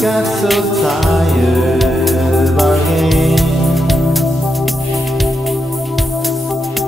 got so tired of our game.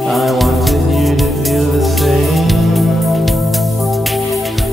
I wanted you to feel the same.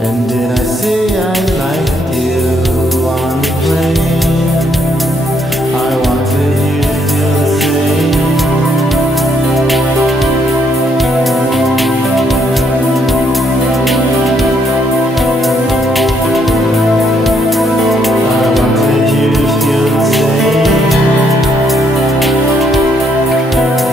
And did I say I?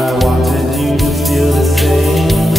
I wanted you to feel the same.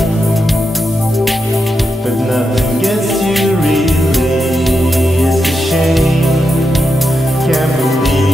But nothing gets you really. It's a shame. Can't believe